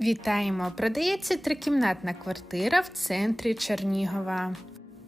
Вітаємо! Продається трикімнатна квартира в центрі Чернігова.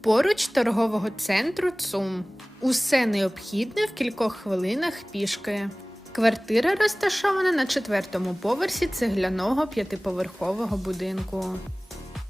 Поруч торгового центру ЦУМ. Усе необхідне в кількох хвилинах пішки. Квартира розташована на четвертому поверсі цегляного п'ятиповерхового будинку.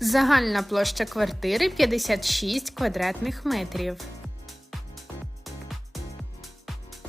Загальна площа квартири 56 квадратних метрів.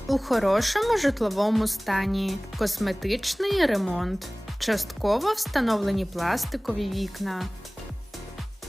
У хорошому житловому стані. Косметичний ремонт. Частково встановлені пластикові вікна.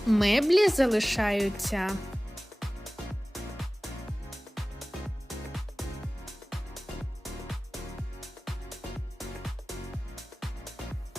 Меблі залишаються.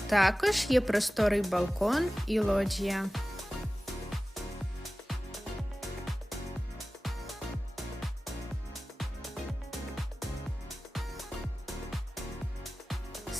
Також є просторий балкон і лоджія.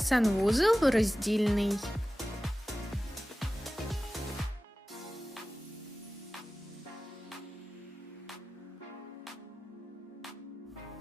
Санвузол роздільний.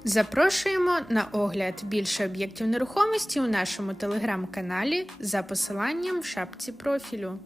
Запрошуємо на огляд більше об'єктів нерухомості у нашому телеграм-каналі за посиланням в шапці профілю.